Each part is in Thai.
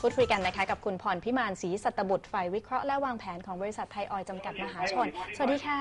พูดคุยกันนะคะกับคุณพรพิมานศรีสัตบุตรฝ่ายวิเคราะห์และวางแผนของบริษัทไทยออยล์จำกัดมหาชน สวัสดีค่ะ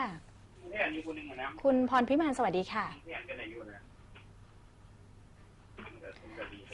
เนี่ยอยู่คนหนึ่งอะนะคุณพรพิมานสวัสดีค่ะ เนี่ยเป็นอายุนะ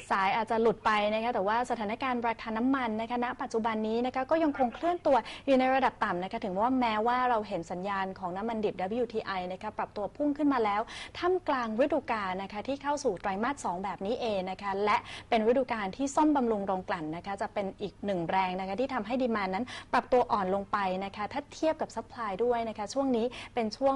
สายอาจจะหลุดไปนะคะแต่ว่าสถานการณ์ราคาน้ำมันนะคะณปัจจุบันนี้นะคะก็ยังคงเคลื่อนตัวอยู่ในระดับต่ำนะคะถึงว่าแม้ว่าเราเห็นสัญญาณของน้ำมันดิบ WTI นะคะปรับตัวพุ่งขึ้นมาแล้วท่ามกลางฤดูกาลนะคะที่เข้าสู่ไตรมาส 2 แบบนี้เองนะคะและเป็นฤดูกาลที่ซ่อมบำรุงโรงกลั่นนะคะจะเป็นอีกหนึ่งแรงนะคะที่ทำให้ดีมานนั้นปรับตัวอ่อนลงไปนะคะถ้าเทียบกับซัพพลายด้วยนะคะช่วงนี้เป็นช่วง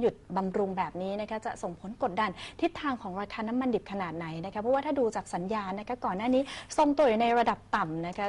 หยุดบำรุงแบบนี้นะคะจะส่งผลกดดันทิศทางของราคาน้ำมันดิบขนาดไหนนะคะเพราะว่าถ้าดูจากสัญญาณนะคะก่อนหน้านี้ทรงตัวอยู่ในระดับต่ำนะคะ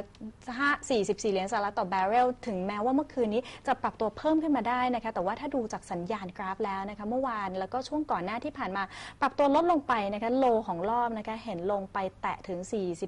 5 44 เหรียญสหรัฐต่อบาร์เรลถึงแม้ว่าเมื่อคืนนี้จะปรับตัวเพิ่มขึ้นมาได้นะคะแต่ว่าถ้าดูจากสัญญาณกราฟแล้วนะคะเมื่อวานแล้วก็ช่วงก่อนหน้าที่ผ่านมาปรับตัวลดลงไปนะคะโลของรอบนะคะเห็นลงไปแตะถึง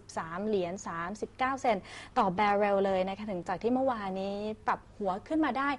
43 เหรียญ39 เซนต์ต่อบาร์เรลเลยนะคะถึงจากที่เมื่อวานนี้ปรับหัวขึ้นมาได้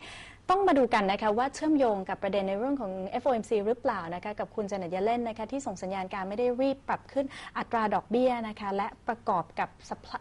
ต้องมาดูกันนะคะว่าเชื่อมโยงกับประเด็นในเรื่องของ FOMC หรือเปล่านะคะกับคุณเจเน็ตเยเลนนะคะที่ส่งสัญญาณการไม่ได้รีบปรับขึ้นอัตราดอกเบี้ยนะคะและประกอบกับ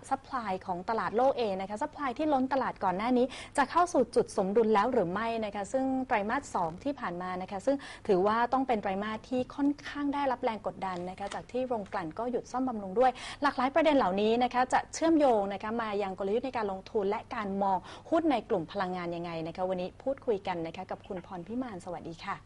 ซัพพลายของตลาดโลกเองนะคะซัพพลายที่ล้นตลาดก่อนหน้านี้ จะเข้าสู่จุดสมดุลแล้วหรือไม่นะคะซึ่งไตรมาส 2 ที่ผ่านมานะคะซึ่งถือว่าต้องเป็นไตรมาสที่ค่อนข้างได้รับแรงกดดันนะคะจากที่โรงกลั่นก็หยุดซ่อมบำรุงด้วย หลากหลายประเด็นเหล่านี้นะคะจะเชื่อมโยงนะคะมายังกลยุทธ์ในการลงทุนและการมองหุ้นในกลุ่มพลังงานยังไงนะคะวันนี้พูดคุยกันนะคะกับคุณพรพิมานสวัสดีค่ะ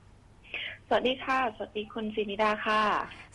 สวัสดีค่ะ สวัสดีคุณศินิดาค่ะ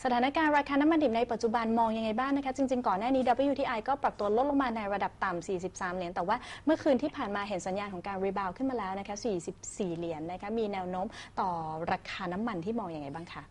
สถานการณ์ราคาน้ำมันดิบในปัจจุบันมองยังไงบ้างนะคะ จริง ๆ ก่อนหน้านี้ WTI ก็ปรับตัวลดลงมาในระดับต่ำ 43 เหรียญ แต่ว่าเมื่อคืนที่ผ่านมาเห็นสัญญาณของการรีบาวขึ้นมาแล้วนะคะ 44 เหรียญนะคะ มีแนวโน้มต่อราคาน้ำมันที่มองอย่างไงบ้างคะ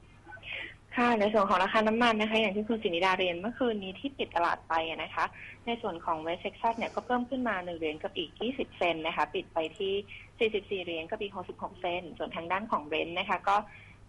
ค่ะในส่วนของราคาน้ำมันนะคะ อย่างที่คุณศินิดาเรียนเมื่อคืนนี้ที่ปิดตลาดไปนะคะ ในส่วนของเวสเท็กซัสเนี่ยก็เพิ่มขึ้นมา1เหรียญกับอีก 20 เซนนะคะ ปิดไปที่ 44 เหรียญกับอีก 66 เซนส่วนทางด้านของเบรนท์นะคะ ก็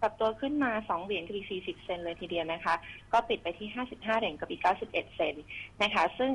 ปรับตัวขึ้นมา 2 เหรียญกับอีก 40 เซนเลยทีเดียวนะคะ ก็ปิดไปที่ 55 เหรียญกับอีก 91 เซนนะคะ ซึ่ง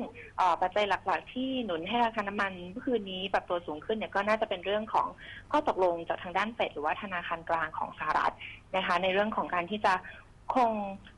ปัจจัยหลักๆ ที่หนุนให้ราคาน้ำมันเมื่อคืนนี้ปรับตัวสูงขึ้นเนี่ยก็น่าจะเป็นเรื่องของข้อตกลงจากทางด้านเฟดหรือว่าธนาคารกลางของสหรัฐนะคะ ในเรื่องของการที่จะ คง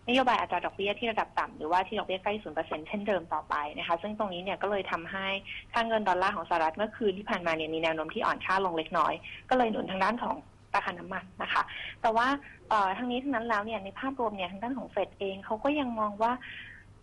นโยบายอัตราดอกเบี้ยที่ระดับต่ำหรือว่าที่ดอกเบี้ยใกล้ศูนย์เปอร์เซ็นต์เช่นเดิมต่อไปนะคะซึ่งตรงนี้เนี่ยก็เลยทำให้ค่าเงินดอลลาร์ของสหรัฐเมื่อคืนที่ผ่านมาเนี่ยมีแนวโน้มที่อ่อนค่าลงเล็กน้อย ก็เลยหนุนทางด้านของราคาน้ำมันนะคะ แต่ว่าเอ่อทั้งนี้ทั้งนั้นแล้วเนี่ยในภาพรวมเนี่ยทางด้านของเฟดเองเขาก็ยังมองว่า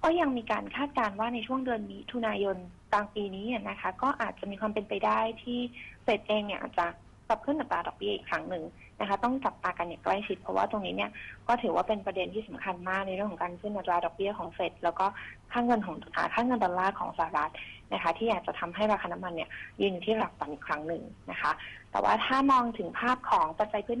ก็ยังมีการคาดการณ์ว่าในช่วงเดือนมิถุนายนกลางปีนี้นะคะ ก็อาจจะมีความเป็นไปได้ที่เฟดเองเนี่ยอาจจะปรับขึ้นอัตราดอกเบี้ยอีกครั้งหนึ่ง นะคะ ต้องจับตากันอย่างใกล้ชิด เพราะว่าตรงนี้เนี่ยก็ถือว่าเป็นประเด็นที่สำคัญมากในเรื่องของการขึ้นอัตราดอกเบี้ยของเฟดแล้วก็ค่าเงินของค่าเงินดอลลาร์ของสหรัฐนะคะ ที่อาจจะทำให้ราคาน้ำมันเนี่ยยืนที่ระดับต่ำอีกครั้งหนึ่งนะคะ แต่ว่าถ้ามองถึงภาพของปัจจัยพื้น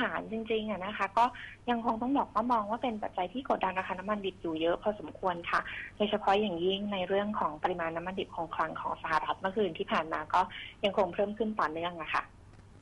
ฐานจริงๆอะนะคะ ก็ยังคงต้องบอกว่ามองว่าเป็นปัจจัยที่กดดันราคาน้ำมันดิบอยู่เยอะพอสมควรค่ะ โดยเฉพาะอย่างยิ่งในเรื่องของปริมาณน้ำมันดิบคงคลังของสหรัฐเมื่อคืนที่ผ่านมาก็ยังคงเพิ่มขึ้นต่อเนื่องนะคะ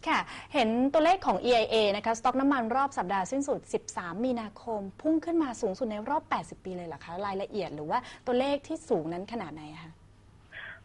ค่ะ เห็นตัวเลขของ EIA นะคะ สต็อกน้ำมันรอบสัปดาห์สิ้นสุด 13 มีนาคม พุ่งขึ้นมาสูงสุดในรอบ 80 ปีเลยเหรอคะ รายละเอียดหรือว่าตัวเลขที่สูงนั้นขนาดไหนคะ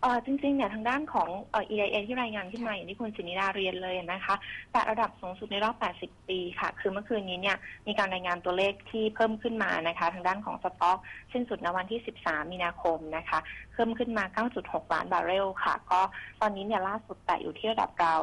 เออจริงๆเนี่ยทางด้านของเออ EIA ที่รายงานขึ้นมาอย่างที่คุณสินิดาเรียนเลยนะคะแต่ระดับสูงสุดในรอบ 80 ปีค่ะ คือเมื่อคืนนี้เนี่ยมีการรายงานตัวเลขที่เพิ่มขึ้นมานะคะ ทางด้านของสต็อกสิ้นสุดในวันที่ 13 มีนาคมนะคะ เพิ่มขึ้นมา 9.6 ล้านบาร์เรลค่ะ ก็ตอนนี้เนี่ยล่าสุดแตะอยู่ที่ระดับราว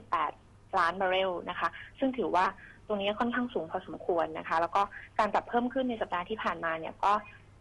458 ล้านบาร์เรลนะคะ ซึ่งถือว่าตรงนี้ค่อนข้างสูงพอสมควรนะคะ แล้วก็การปรับเพิ่มขึ้นในสัปดาห์ที่ผ่านมาเนี่ยก็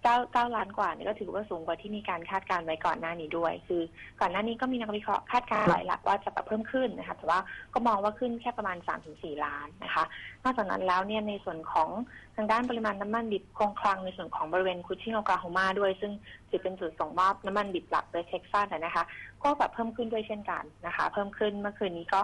เก้าเก้าล้านกว่านี่ก็ถือว่าสูงกว่าที่มีการคาดการณ์ไว้ก่อนหน้านี้ด้วย คือก่อนหน้านี้ก็มีนักวิเคราะห์คาดการณ์หลายหลักว่าจะปรับเพิ่มขึ้นนะคะแต่ว่าก็มองว่าขึ้นแค่ประมาณ 3-4 ล้านนะคะนอกจากนั้นแล้วเนี่ยในส่วนของทางด้านปริมาณน้ำมันดิบคงคลังในส่วนของบริเวณคูชิงโอกาโฮมาด้วย ซึ่งถือเป็นจุดส่งมอบน้ำมันดิบหลักในเท็กซัสนะคะก็ปรับเพิ่มขึ้นด้วยเช่นกันนะคะ เพิ่มขึ้นเมื่อคืนนี้ก็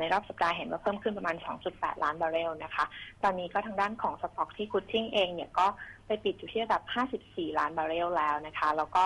ในรอบสัปดาห์เห็นว่าเพิ่มขึ้นประมาณ 2.8 ล้านบาร์เรลนะคะ ตอนนี้ก็ทางด้านของสต็อกที่คูชิงเองเนี่ยก็ไปปิดอยู่ที่ระดับ 54 ล้านบาร์เรลแล้วนะคะ แล้วก็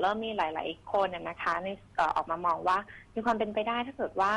เริ่มมีหลาย ๆ คนนะคะในออกมามองว่า มีความเป็นไปได้ถ้าเกิดว่า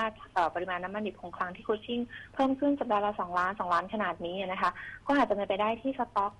ปริมาณน้ำมันดิบคงคลังที่คูชิ่งเพิ่มขึ้นสัปดาห์ละ2ล้าน2ล้านขนาดนี้นะคะ ก็อาจจะเป็นไปได้ที่สต็อก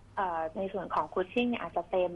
ในส่วนของคูชิงเนี่ยอาจจะเต็ม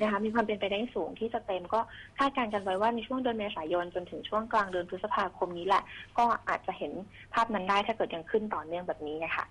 นะคะมีความเป็นไปได้สูงที่จะเต็มก็คาดการณ์กันไว้ว่าในช่วงเดือนเมษายนจนถึงช่วงกลางเดือนพฤษภาคมนี้แหละ ก็อาจจะเห็นภาพนั้นได้ถ้าเกิดยังขึ้นต่อเนื่องแบบนี้นะคะ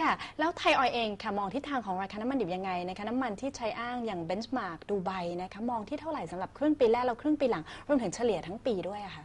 ค่ะ แล้วไทยออยเองค่ะมองทิศทางของราคาน้ำมันดิบยังไงนะคะน้ำมันที่ใช้อ้างอย่างเบนช์มาร์กดูไบนะคะมองที่เท่าไหร่สำหรับครึ่งปีแรกแล้วครึ่งปีหลังรวมถึงเฉลี่ยทั้งปีด้วยอะค่ะ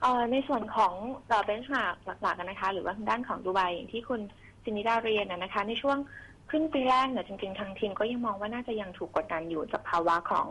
เอ่อในส่วนของเบนช์มาร์กหลักๆนะคะ หรือว่าทางด้านของดูไบอย่างที่คุณซินิดาเรียนนะคะ ในช่วงครึ่งปีแรกเนี่ยจริงๆ ทางทีมก็ยังมองว่าน่าจะยังถูกกดดันอยู่จากภาวะของ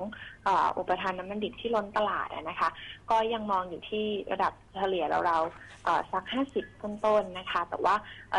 อุปทานน้ำมันดิบที่ล้นตลาดนะคะ ก็ยังมองอยู่ที่ระดับเฉลี่ยเราๆสัก 50 ต้นๆนะคะ แต่ว่า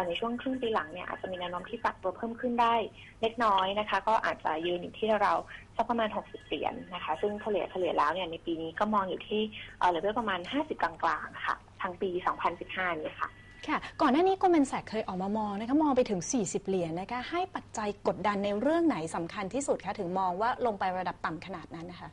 ในช่วงครึ่งปีหลังเนี่ยอาจจะมีแนวโน้มที่ปรับตัวเพิ่มขึ้นได้เล็กน้อยนะคะ ก็อาจจะยืนอยู่ที่เรา สักประมาณ 60 เหรียญนะคะ ซึ่งเฉลี่ยเฉลี่ยแล้วเนี่ยในปีนี้ก็มองอยู่ที่เอ่อเลเวลประมาณ 50 กลางๆค่ะทั้งปี 2015นี้ค่ะ ค่ะ ก่อนหน้านี้โกลแมนแสกเคยออกมามองนะคะมองไปถึง 40 เหรียญนะคะให้ปัจจัยกดดันในเรื่องไหนสำคัญที่สุดคะถึงมองว่าลงไประดับต่ำขนาดนั้นนะคะ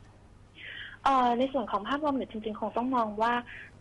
เอ่อในส่วนของภาพรวมเนี่ยจริงๆ คงต้องมองว่า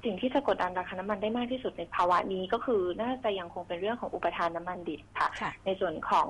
สิ่งที่จะกดดันราคาน้ำมันได้มากที่สุดในภาวะนี้ก็คือน่าจะยังคงเป็นเรื่องของอุปทานน้ำมันดิบค่ะ ค่ะ ในส่วนของ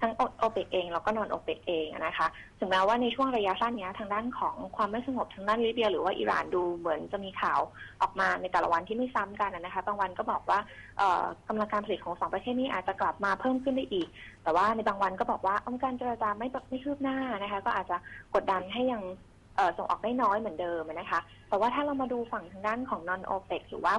ทั้งโอเปกเองแล้วก็นอนโอเปกเองนะคะ ถึงแม้ว่าในช่วงระยะสั้นเนี้ยทางด้านของความไม่สงบทางด้านลิเบีย หรือว่าอิหร่านดูเหมือนจะมีข่าวออกมาในแต่ละวันที่ไม่ซ้ำกันนะคะ บางวันก็บอกว่าเอ่อกำลังการผลิตของสองประเทศนี้อาจจะกลับมาเพิ่มขึ้นได้อีก แต่ว่าในบางวันก็บอกว่าองค์การเจรจาไม่ไม่คืบหน้านะคะ ก็อาจจะกดดันให้ยังเอ่อ ส่งออกได้น้อยเหมือนเดิมนะคะ แต่ว่าถ้าเรามาดูฝั่งทางด้านของ non OPEC หรือว่า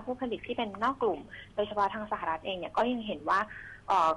ผู้ผลิตที่เป็นนอกกลุ่ม โดยเฉพาะทางสหรัฐเองเนี่ยก็ยังเห็นว่า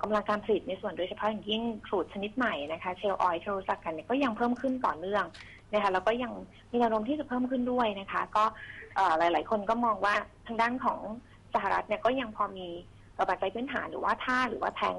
กำลังการผลิตในส่วนโดยเฉพาะอย่างยิ่งครูดชนิดใหม่นะคะเชลออยที่เรารู้จักกันเนี่ยก็ยังเพิ่มขึ้นต่อเนื่องนะคะแล้วก็ยังมีแนวโน้มที่จะเพิ่มขึ้นด้วยนะคะ ก็หลาย ๆ คนก็มองว่าทางด้านของสหรัฐเนี่ยก็ยังพอมีปัจจัยพื้นฐานหรือว่าท่าหรือว่าแทง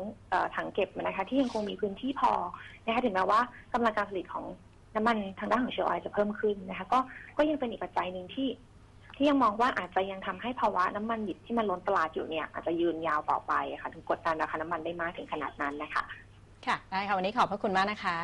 ถังเก็บนะคะที่ยังคงมีพื้นที่พอนะคะถึงแม้ว่ากำลังการผลิตของ น้ำมันทางด้านของเชลออยจะเพิ่มขึ้นนะคะก็ก็ยังเป็นอีกปัจจัยหนึ่งที่ ที่ยังมองว่าอาจจะยังทำให้ภาวะน้ำมันดิบที่มันล้นตลาดอยู่เนี่ยอาจจะยืนยาวต่อไปค่ะถึงกดดันราคาน้ำมันได้มากถึงขนาดนั้นนะคะค่ะได้ค่ะวันนี้ขอบพระคุณมากนะคะ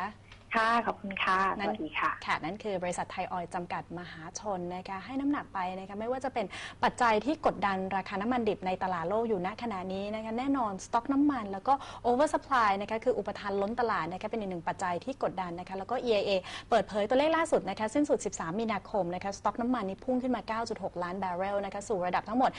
ค่ะ ขอบคุณค่ะสนั่นวัสดีค่ะ ค่ะ นั่นคือบริษัทไทยออยล์จำกัดมหาชนนะคะให้น้ำหนักไปนะคะไม่ว่าจะเป็นปัจจัยที่กดดันราคาน้ำมันดิบในตลาดโลกอยู่ณขณะนี้นะคะแน่นอนสต็อกน้ำมัน แล้วก็โอเวอร์สปายนะคะคืออุปทานล้นตลาดนะคะเป็นอีกหนึ่งปัจจัยที่กดดันนะคะแล้วก็ EIA เปิดเผยตัวเลขล่าสุดนะคะสิ้นสุด 13 มีนาคมนะคะสต็อกน้ำมันนี่พุ่งขึ้นมา 9.6 ล้านบาร์เรลนะคะสู่ระดับทั้งหมด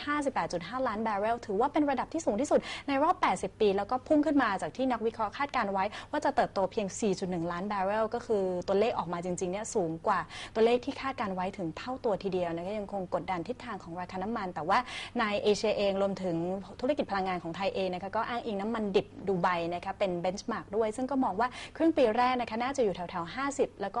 458.5 ล้านบาร์เรลถือว่าเป็นระดับที่สูงที่สุดในรอบ 80 ปี แล้วก็พุ่งขึ้นมาจากที่นักวิเคราะห์คาดการไว้ว่าจะเติบโตเพียง4.1 ล้านบาร์เรลก็คือตัวเลขออกมาจริงๆเนี่ยสูงกว่าตัวเลขที่คาดการไว้ถึงเท่าตัวทีเดียวนะคะยังคงกดดันทิศทางของราคาน้ำมัน แต่ว่าในเอเชียเองรวมถึงธุรกิจพลังงานของไทยเองนะคะก็อ้างอิงน้ำมันดิบดูไบนะคะเป็นเบนช์มาร์กด้วย ซึ่งก็มองว่าครึ่งปีแรกนะคะน่าจะอยู่แถวๆ 50 แล้วก็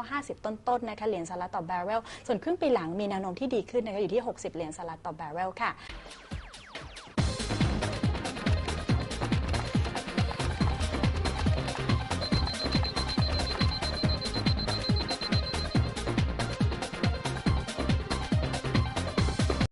50 ต้นๆนะคะเหรียญสหรัฐต่อบาร์เรลส่วนครึ่งปีหลังมีแนวโน้มที่ดีขึ้นนะคะอยู่ที่ 60 เหรียญสหรัฐต่อบาร์เรลค่ะ